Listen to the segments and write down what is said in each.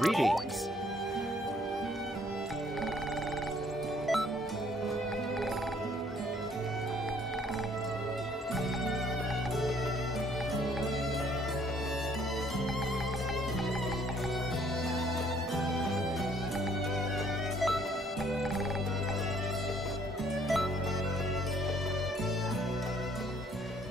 Greetings.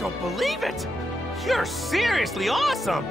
Don't believe it! You're seriously awesome!